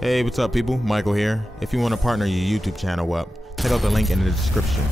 Hey, what's up, people? Michael here. If you want to partner your YouTube channel up, check out the link in the description.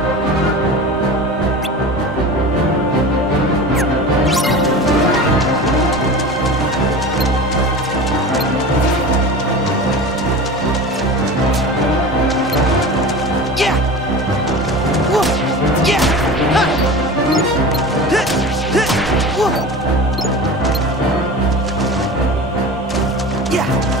Yeah!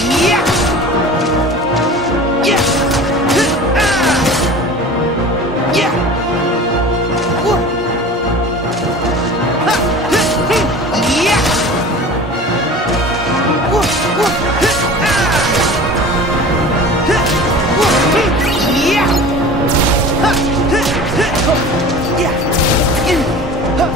Yeah!